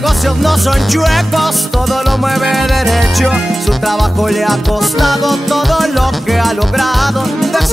negocios no son chuecos, todo lo mueve derecho. Su trabajo le ha costado todo lo que ha logrado. De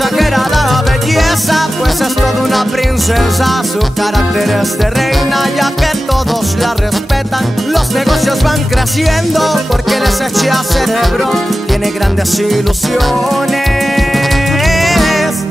pues es toda una princesa. Su carácter es de reina, ya que todos la respetan. Los negocios van creciendo porque les echa cerebro. Tiene grandes ilusiones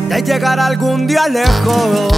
de llegar algún día lejos.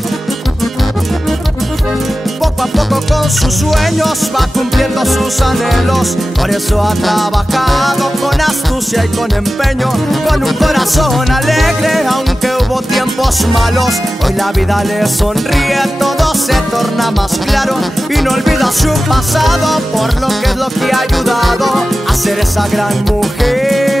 Sus sueños va cumpliendo sus anhelos. Por eso ha trabajado con astucia y con empeño, con un corazón alegre, aunque hubo tiempos malos. Hoy la vida le sonríe, todo se torna más claro y no olvida su pasado por lo que es lo que ha ayudado a ser esa gran mujer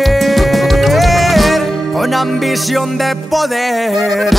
con ambición de poder.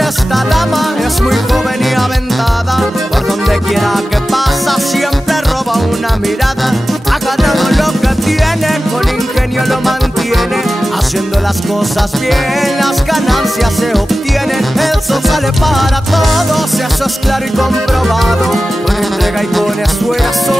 Esta dama, es muy joven y aventada. Por donde quiera que pasa, siempre roba una mirada. Ha ganado lo que tiene, con ingenio lo mantiene. Haciendo las cosas bien, las ganancias se obtienen. El sol sale para todos, eso es claro y comprobado. Con entrega y con esfuerzo,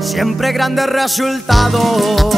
siempre grandes resultados.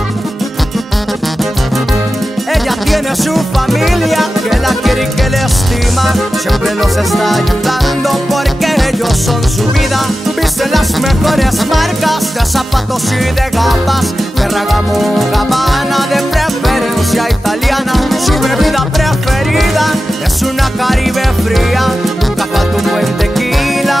Estima. Siempre los está ayudando porque ellos son su vida. Viste las mejores marcas de zapatos y de gafas. Ferragamo Gabbana de preferencia italiana. Su bebida preferida es una caribe fría. Nunca falta un buen tequila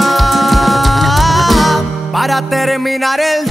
para terminar el